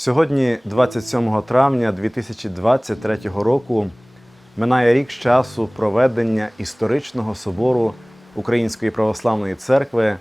Сьогодні, 27 травня 2023 року, минає рік з часу проведення історичного собору Української православної церкви,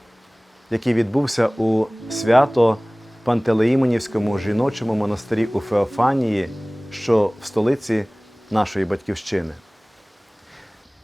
який відбувся у свято Пантелеїмонівському жіночому монастирі у Феофанії, що в столиці нашої батьківщини.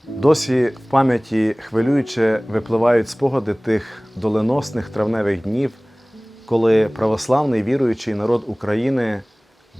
Досі в пам'яті хвилююче випливають спогади тих доленосних травневих днів, коли православний віруючий народ України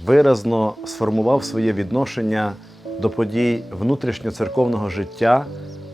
виразно сформував своє відношення до подій внутрішньоцерковного життя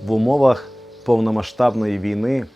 в умовах повномасштабної війни,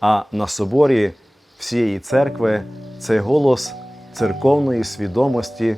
а на соборі всієї церкви цей голос церковної свідомості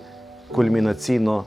кульмінаційно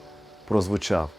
прозвучав.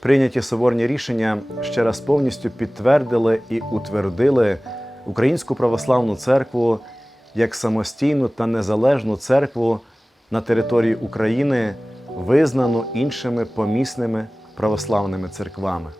Прийняті соборні рішення ще раз повністю підтвердили і утвердили Українську православну церкву як самостійну та незалежну церкву на території України, визнану іншими помісними православними церквами.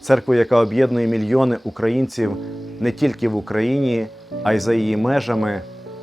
Церкву, яка об'єднує мільйони українців не тільки в Україні, а й за її межами,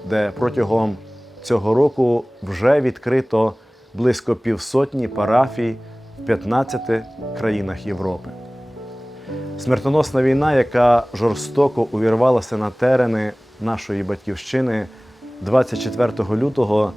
де протягом цього року вже відкрито близько півсотні парафій в 15 країнах Європи. Смертоносна війна, яка жорстоко увірвалася на терени нашої батьківщини 24 лютого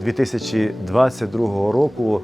2022 року,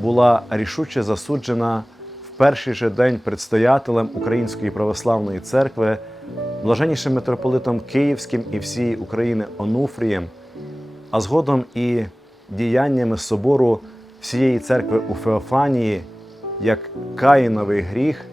була рішуче засуджена в перший же день предстоятелем Української православної церкви, блаженнішим митрополитом Київським і всієї України Онуфрієм, а згодом і діяннями собору всієї церкви у Феофанії як каїновий гріх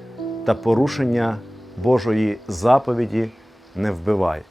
та порушення Божої заповіді не вбивай.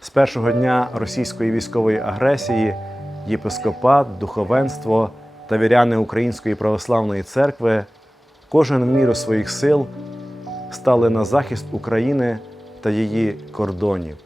З першого дня російської військової агресії єпископат, духовенство та віряни Української православної церкви кожен в міру своїх сил стали на захист України та її кордонів,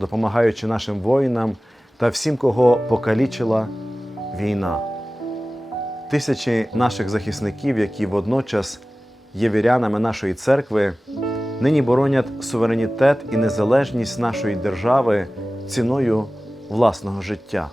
допомагаючи нашим воїнам та всім, кого покалічила війна. Тисячі наших захисників, які водночас є вірянами нашої церкви, нині боронять суверенітет і незалежність нашої держави ціною власного життя.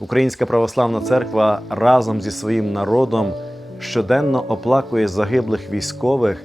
Українська православна церква разом зі своїм народом щоденно оплакує загиблих військових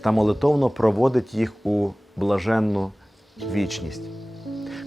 та молитовно проводить їх у блаженну вічність.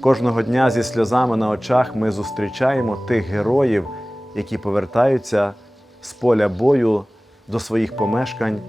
Кожного дня зі сльозами на очах ми зустрічаємо тих героїв, які повертаються з поля бою до своїх помешкань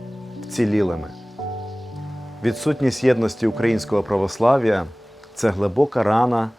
вцілілими. Відсутність єдності українського православ'я це глибока рана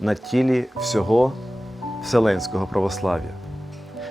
на тілі всього вселенського православ'я.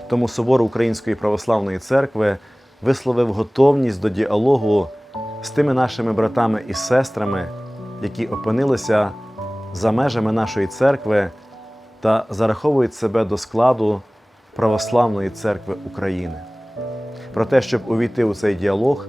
Тому собор Української православної церкви висловив готовність до діалогу з тими нашими братами і сестрами, які опинилися за межами нашої церкви та зараховують себе до складу Православної церкви України. Про те, щоб увійти у цей діалог,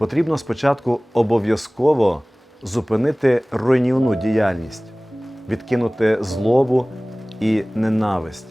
потрібно спочатку обов'язково зупинити руйнівну діяльність, відкинути злобу і ненависть,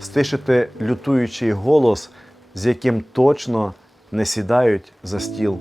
стишити лютуючий голос, з яким точно не сідають за стіл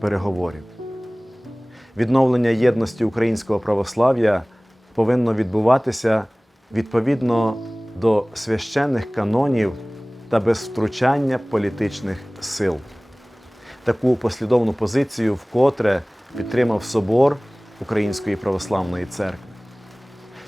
переговорів. Відновлення єдності українського православ'я повинно відбуватися відповідно до священних канонів та без втручання політичних сил. Таку послідовну позицію вкотре підтримав собор Української православної церкви.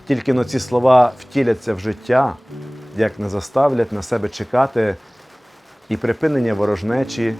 Тільки но ці слова втіляться в життя, як не заставлять на себе чекати і припинення ворожнечі,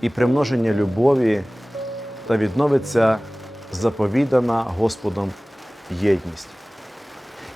і примноження любові, та відновиться заповідана Господом єдність.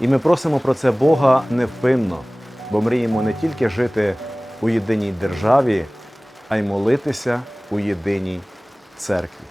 І ми просимо про це Бога невпинно, бо мріємо не тільки жити у єдиній державі, а й молитися у єдиній церкві.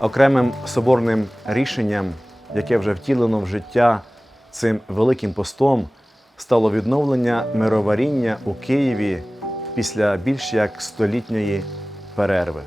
Окремим соборним рішенням, яке вже втілено в життя цим великим постом, стало відновлення мироваріння у Києві після більш як столітньої перерви.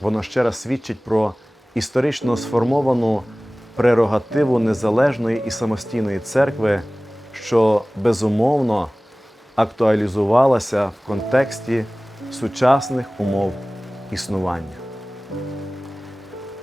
Воно ще раз свідчить про історично сформовану прерогативу незалежної і самостійної церкви, що безумовно актуалізувалася в контексті сучасних умов існування.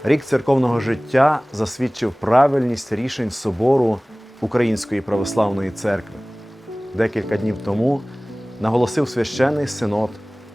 Рік церковного життя засвідчив правильність рішень собору Української православної церкви. Декілька днів тому наголосив священний синод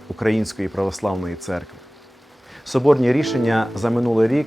Української православної церкви. Соборні рішення за минулий рік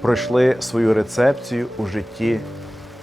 пройшли свою рецепцію у житті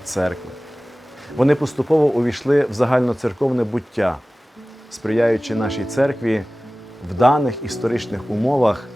церкви. Вони поступово увійшли в загальноцерковне буття, сприяючи нашій церкві в даних історичних умовах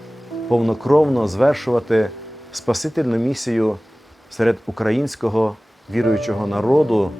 повнокровно звершувати спасительну місію серед українського віруючого народу,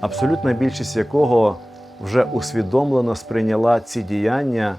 абсолютна більшість якого вже усвідомлено сприйняла ці діяння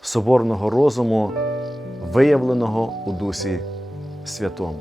соборного розуму, виявленого у Дусі Святому.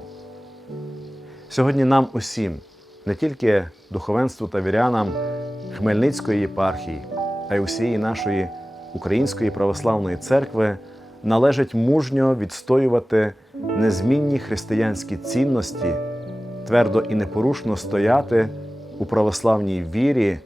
Сьогодні нам усім, не тільки духовенству та вірянам Хмельницької єпархії, а й усієї нашої Української православної церкви належить мужньо відстоювати незмінні християнські цінності, твердо і непорушно стояти у православній вірі,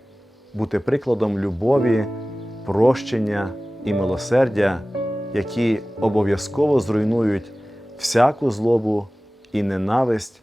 бути прикладом любові, прощення і милосердя, які обов'язково зруйнують всяку злобу і ненависть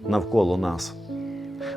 навколо нас.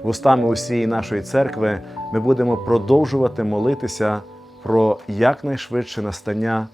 Вустами усієї нашої церкви ми будемо продовжувати молитися про якнайшвидше настання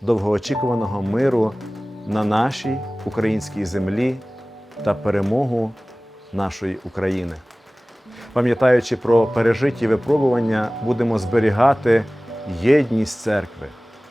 довгоочікуваного миру на нашій українській землі та перемогу нашої України. Пам'ятаючи про пережиті випробування, будемо зберігати єдність церкви,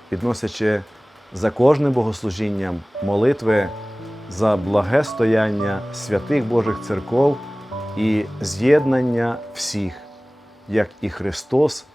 підносячи за кожним богослужінням молитви за благе стояння святих Божих церков і з'єднання всіх, як і Христос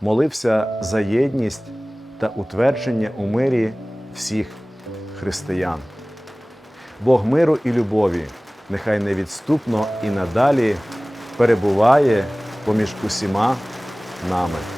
молився за єдність та утвердження у мирі всіх християн. Бог миру і любові нехай невідступно і надалі перебуває поміж усіма нами.